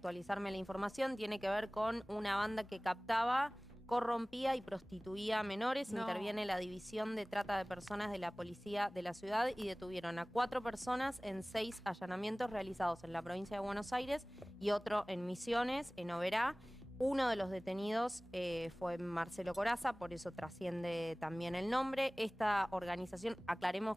actualizarme la información, tiene que ver con una banda que captaba, corrompía y prostituía a menores. No. Interviene la división de trata de personas de la policía de la ciudad y detuvieron a cuatro personas en seis allanamientos realizados en la provincia de Buenos Aires y otro en Misiones, en Oberá. Uno de los detenidos eh, fue Marcelo Coraza, por eso trasciende también el nombre. Esta organización, aclaremos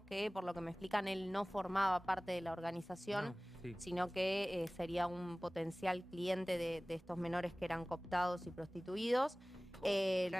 que por lo que me explican, él no formaba parte de la organización, No, sí. sino que eh, sería un potencial cliente de, de estos menores que eran cooptados y prostituidos. Eh,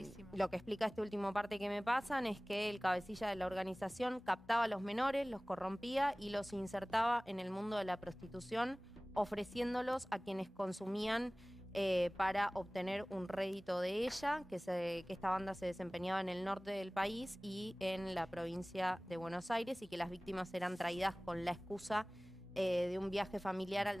lo que explica esta última parte que me pasan es que el cabecilla de la organización captaba a los menores, los corrompía y los insertaba en el mundo de la prostitución, ofreciéndolos a quienes consumían eh, para obtener un rédito de ella, que, se- que esta banda se desempeñaba en el norte del país y en la provincia de Buenos Aires y que las víctimas eran traídas con la excusa eh, de un viaje familiar al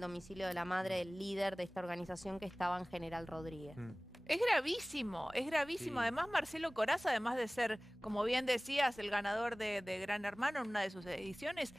domicilio de la madre del líder de esta organización que estaba en General Rodríguez. Mm. Es gravísimo, es gravísimo. Sí. Además, Marcelo Coraza, además de ser, como bien decías, el ganador de, de Gran Hermano en una de sus ediciones,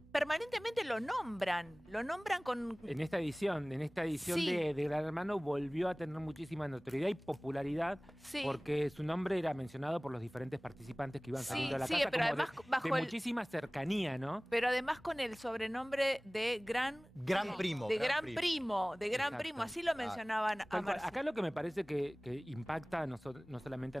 permanentemente lo nombran. Lo nombran con... En esta edición, en esta edición Sí. de, de Gran Hermano volvió a tener muchísima notoriedad y popularidad Sí, porque su nombre era mencionado por los diferentes participantes que iban Sí, saliendo de la sí, casa pero como de- además bajo de el- muchísima cercanía, ¿no? pero además con el sobrenombre de Gran... Gran no, primo. De Gran Primo, de Gran Exacto. Primo. Así lo Ah. mencionaban a cual. Acá lo que me parece que, que impacta a no solamente a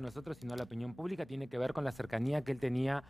nosotros, sino a la opinión pública, tiene que ver con la cercanía que él tenía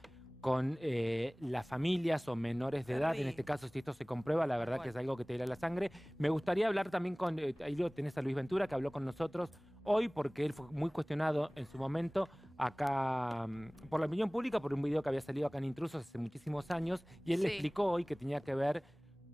con eh, las familias o menores de edad. En este caso, si esto se comprueba, la verdad que es algo que te irá la sangre. Me gustaría hablar también con, eh, ahí lo tenés a Luis Ventura, que habló con nosotros hoy, porque él fue muy cuestionado en su momento acá mm, por la opinión pública, por un video que había salido acá en Intrusos hace muchísimos años, y él le explicó hoy que tenía que ver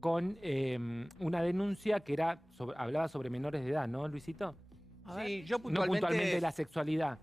con eh, una denuncia que era sobre- hablaba sobre menores de edad, ¿no, Luisito? A ver. Sí, yo No puntualmente... puntualmente de la sexualidad.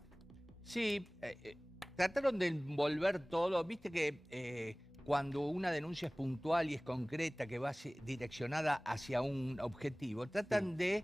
Sí, eh, eh, trataron de envolver todo. Viste que eh, cuando una denuncia es puntual y es concreta, que va direccionada hacia un objetivo, tratan de,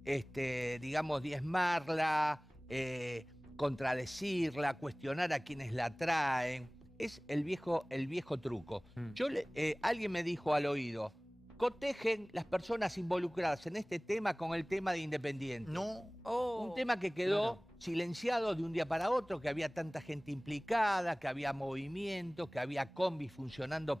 este, digamos, diezmarla, eh, contradecirla, cuestionar a quienes la traen. Es el viejo, el viejo truco. Mm. Yo eh, alguien me dijo al oído, cotejen las personas involucradas en este tema con el tema de Independiente. No. Oh. Un tema que quedó Claro. silenciado de un día para otro, que había tanta gente implicada, que había movimiento, que había combis funcionando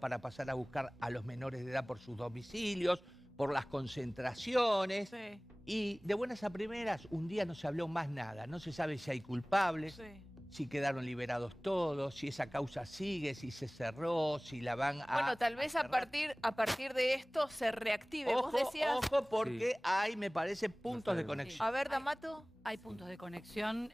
para pasar a buscar a los menores de edad por sus domicilios, por las concentraciones. Sí, Y de buenas a primeras, un día no se habló más nada. No se sabe si hay culpables, sí. Si quedaron liberados todos, si esa causa sigue, si se cerró, si la van a... Bueno, tal vez a partir, a partir de esto se reactive. Ojo, Vos decías... ojo, porque hay, me parece, puntos de conexión. A ver, Damato. Hay puntos de conexión.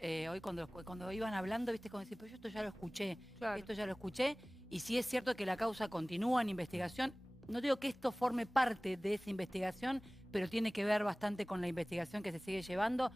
eh, hoy cuando, cuando iban hablando, viste, como decir, pero yo esto ya lo escuché, Claro. esto ya lo escuché. Y si es cierto que la causa continúa en investigación, no digo que esto forme parte de esa investigación, pero tiene que ver bastante con la investigación que se sigue llevando.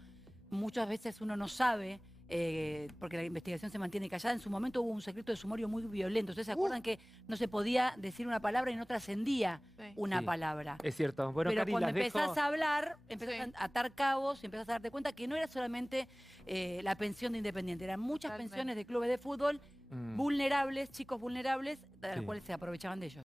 Muchas veces uno no sabe, eh, porque la investigación se mantiene callada. En su momento hubo un secreto de sumario muy violento. ¿Ustedes se acuerdan que no se podía decir una palabra y no trascendía Sí. una Sí. palabra? Es cierto. Bueno, Pero Cari, cuando dejo- empezás a hablar, empezás Sí. a atar cabos y empezás a darte cuenta que no era solamente eh, la pensión de Independiente, eran muchas Totalmente. pensiones de clubes de fútbol Mm. vulnerables, chicos vulnerables, de las cuales se aprovechaban de ellos.